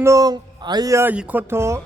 혼농 아이야 2쿼터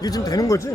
이게 지금 되는 거지?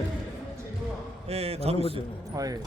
예, 맞는 가고 거지? 아 예.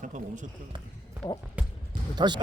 잠깐 멈췄다. 어? 다시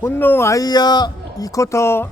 혼농 아이야 2쿼터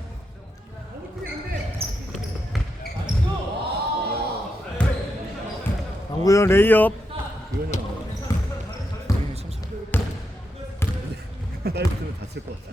강구현 레이업 구현이랑 우리는 참 잘. 딸 붙으면 다칠 것 같아.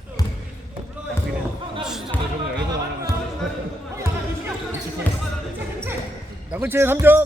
나근채 3점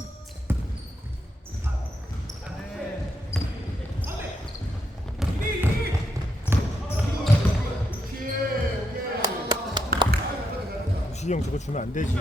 무식이 형 저거 주면 안 되지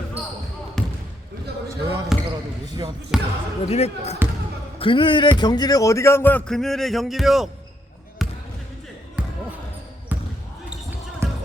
무식이 형한테 주더라도 야 니네 그, 금요일에 경기력 어디 간 거야 금요일에 경기력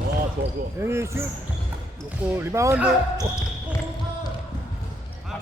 와, 좋아, 좋아. 여기 슛 놓고 리바운드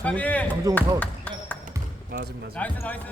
정, 정종우 파울 맞음, 맞음. 나이스, 나이스.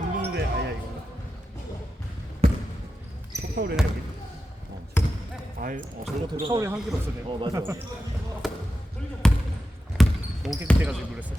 운동대 아야 이거. 속파울이네 여기. 아이, 어, 저거 들어. 파울이 한 개도 없었네. 어, 맞아. 너무 깨끗해가지고 그랬어.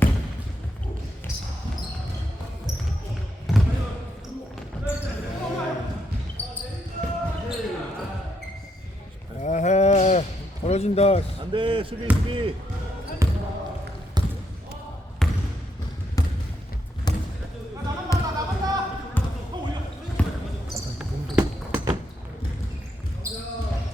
아하 벌어진다 안돼, 수비, 수비.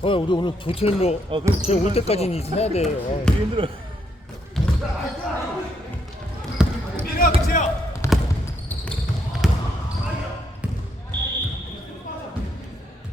어 우리 오늘 조철로 어, 그럼 쟤 올 때까지는 해야 돼 어. 힘들어.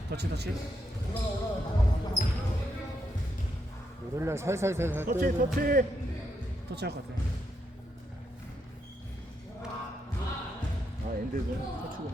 터치, 터치. 월요일 날 살살살살 터치, 떼고. 터치. 터치할 것 같아. 아, 엔드는 터치구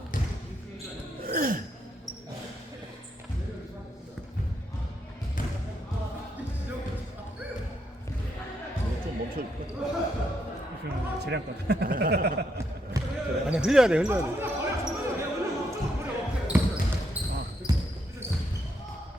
그럼 재량권 아니 흘려야 돼 흘려야 돼.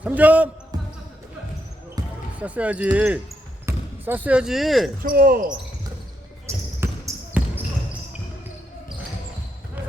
3점! 쐈어야지. 쐈어야지. 초!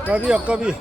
까비 아까비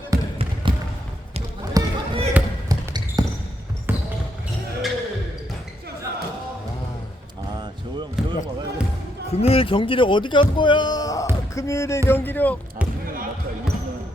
아, 재호 형, 재호 형 막아야 돼. 금요일 경기력 어디 간 거야 금요일의 경기력 아, 분명히 맞다. 이겼으면.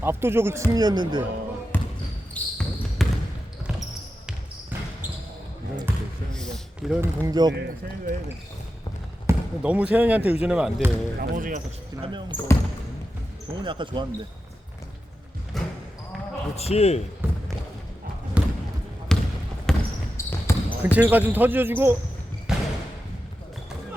압도적 승리였는데 어. 이런 공격 돼. 너무 세영이한테 의존하면 안 돼 나머지가 더 죽긴 하네 한명 더. 정훈이 아까 좋았는데. 그렇지 근처에 가 좀 터져주고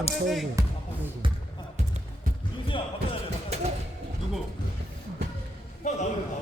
파울 안 되지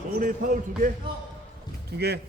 정훈이 파울 두 개? 두 개.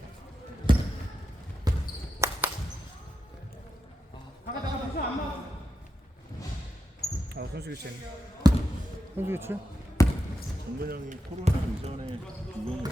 아 선수 교체. 선수 교체? 정근 형이 코로나 이전에 유형이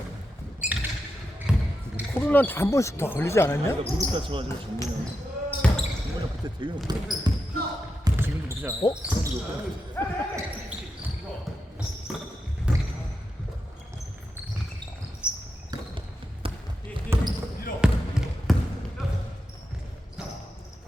코로나 한 번씩 더 걸리지 않았냐? 무릎 다쳐가지고 정근 형이. 정근 형 그때 되게 높거든. 보지 않아요? 어?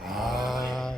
아.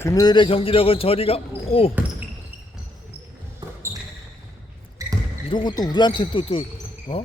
금요일의 경기력은 저리가 오 이러고 또 우리한테 또 또 어?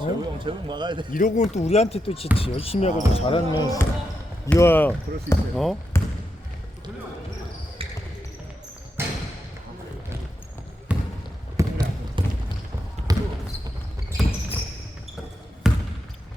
아형 재호 형 막아야 돼. 이러고는 또 우리한테 또 진짜 열심히 하고 좀 잘하면 이와 그럴 수 있어요. 어?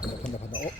판다 판다 판다. 어?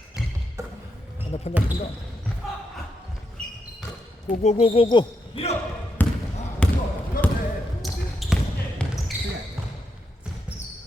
판다 판다 판다. 고고고고고.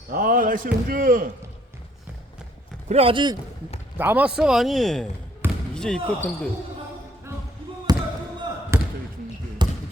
아 나이스 용준. 그래 아직 남았어 많이 이제 이 쿼터인데.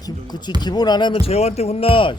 기, 그치 기본 안 하면 재환한테 혼나.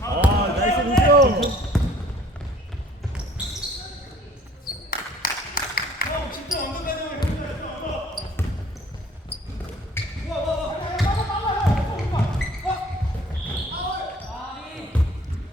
아 나이스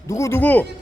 누구 누구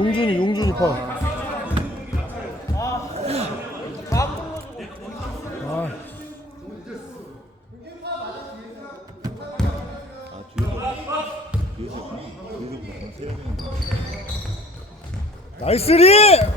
용준이 용준이 파 아, 아 뒤에서 뒤에서 뒤에서 세영이 나이스리!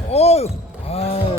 어! 아,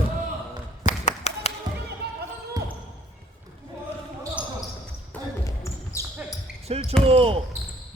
7초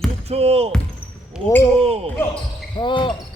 6초 5초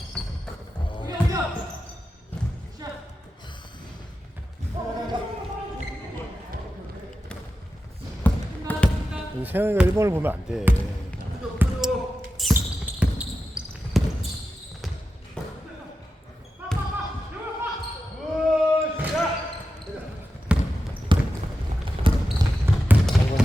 세영이가 1번을 보면 안 돼.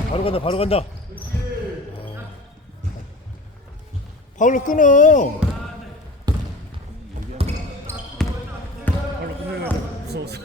바로 간다, 바로 간다. 아. 파울로 끊어. 무서웠어.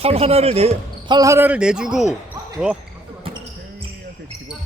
팔 하나를 내, 팔 하나를 내주고, 어? 세영이한테 집어 두 명이 가니까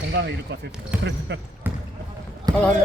건강을 잃을 것 같아. 팔 하나.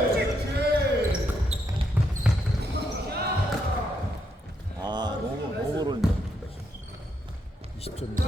아 너무 너무 그런다 20점.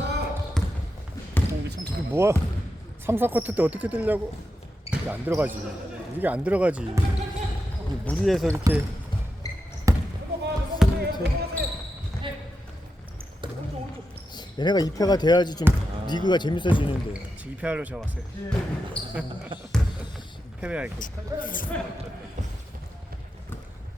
호흡이 참 잘. 뭐야? 3, 4쿼터 때 어떻게 되려고? 이게 안 들어가지. 이게 안 들어가지. 이 무리해서 이렇게. 이렇게. 얘네가 2패가 돼야지 좀 리그가 재밌어지는데. 저 2패하려고 제가 왔어요. 패배할게.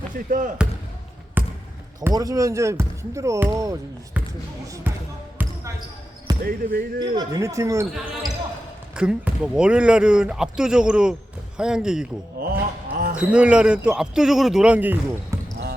할수 있다 더 벌어지면 이제 힘들어. 메이드 메이드 얘네 팀은 금, 뭐 월요일 날은 압도적으로 하얀 게 이고, 어 아 금요일 날은 또 압도적으로 노란 게 이고. 아,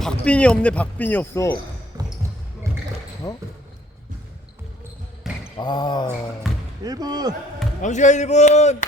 박빙이 없네 박빙이 없어 어? 아. 1분. 남시가 1분.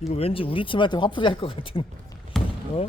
이거 왠지 우리 팀한테 화풀이 할 것 같은 어?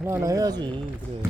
하나하나 해야지. 그래.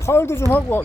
파울도 좀 하고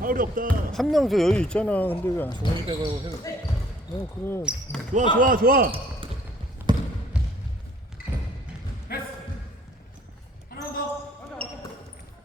파울이 없다. 한명더 여유 있잖아 근데 왜안 써? 좋으니까 그거 해. 어 그래. 좋아 좋아 좋아.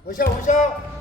원샷 원샷.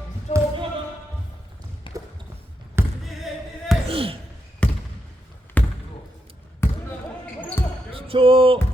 10초. 네,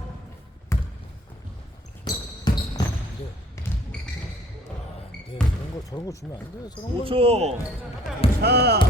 저런 거 주면 안 돼. 저런 거. 5초 4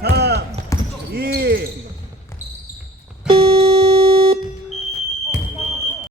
3 2